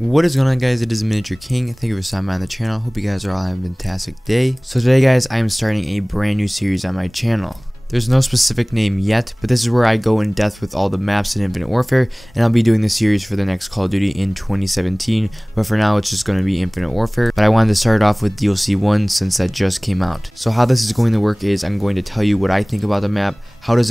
What is going on guys, it is Miniature King, thank you for stopping by on the channel, hope you guys are all having a fantastic day. So today guys, I am starting a brand new series on my channel. There's no specific name yet, but this is where I go in depth with all the maps in Infinite Warfare, and I'll be doing the series for the next Call of Duty in 2017, but for now it's just going to be Infinite Warfare. But I wanted to start off with DLC 1 since that just came out. So how this is going to work is I'm going to tell you what I think about the map, how does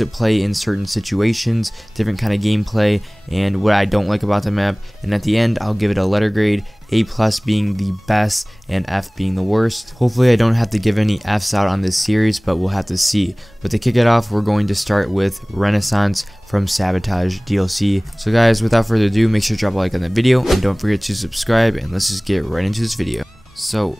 it play in certain situations, different kind of gameplay, and what I don't like about the map, and at the end I'll give it a letter grade a plus being the best and F being the worst. Hopefully I don't have to give any Fs out on this series, but we'll have to see. But to kick it off, we're going to start with Renaissance from Sabotage DLC. So guys, without further ado, make sure to drop a like on the video, and don't forget to subscribe, and let's just get right into this video. So,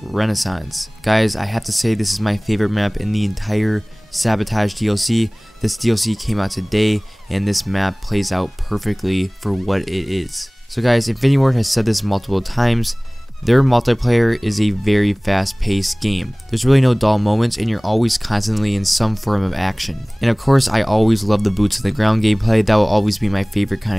Renaissance. Guys, I have to say this is my favorite map in the entire Sabotage DLC. This DLC came out today, and this map plays out perfectly for what it is. So guys, Infinity Ward has said this multiple times, their multiplayer is a very fast-paced game. There's really no dull moments and you're always constantly in some form of action. And of course, I always love the boots on the ground gameplay, that will always be my favorite kind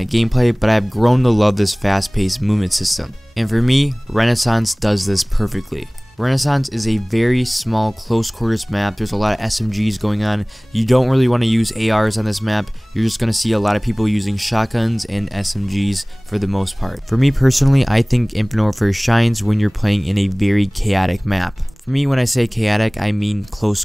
of gameplay, but I have grown to love this fast-paced movement system. And for me, Renaissance does this perfectly. Renaissance is a very small close quarters map. There's a lot of SMGs going on. You don't really want to use ARs on this map. You're just going to see a lot of people using shotguns and SMGs for the most part. For me personally, I think Infinite Warfare shines when you're playing in a very chaotic map. For me, when I say chaotic, I mean close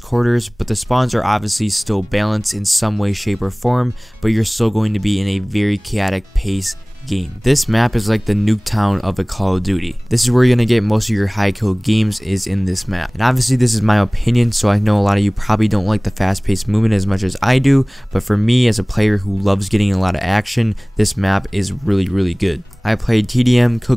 quarters, but the spawns are obviously still balanced in some way, shape, or form, but you're still going to be in a very chaotic pace game. This map is like the Nuketown of a Call of Duty. This is where you're going to get most of your high kill games is in this map. And obviously this is my opinion, so I know a lot of you probably don't like the fast paced movement as much as I do, but for me as a player who loves getting a lot of action, this map is really, really good. I played TDM, Kill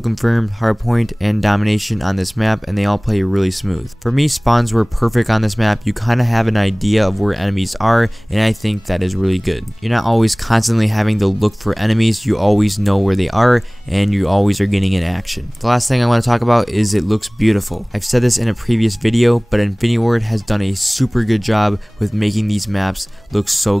Confirmed, Hardpoint, and Domination on this map, and they all play really smooth. For me, spawns were perfect on this map. You kind of have an idea of where enemies are, and I think that is really good. You're not always constantly having to look for enemies. You always know where they are, and you always are getting in action. The last thing I want to talk about is it looks beautiful. I've said this in a previous video, but Infinity Ward has done a super good job with making these maps look so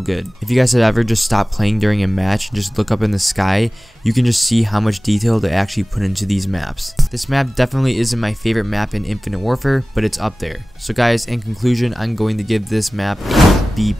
good. If you guys have ever just stopped playing during a match and just look up in the sky, you can just see how much detail they actually put into these maps. This map definitely isn't my favorite map in Infinite Warfare, but it's up there. So guys, in conclusion, I'm going to give this map a B+.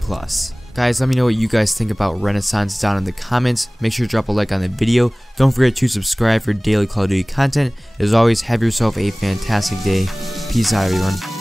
Guys, let me know what you guys think about Renaissance down in the comments. Make sure to drop a like on the video. Don't forget to subscribe for daily Call of Duty content. As always, have yourself a fantastic day. Peace out, everyone.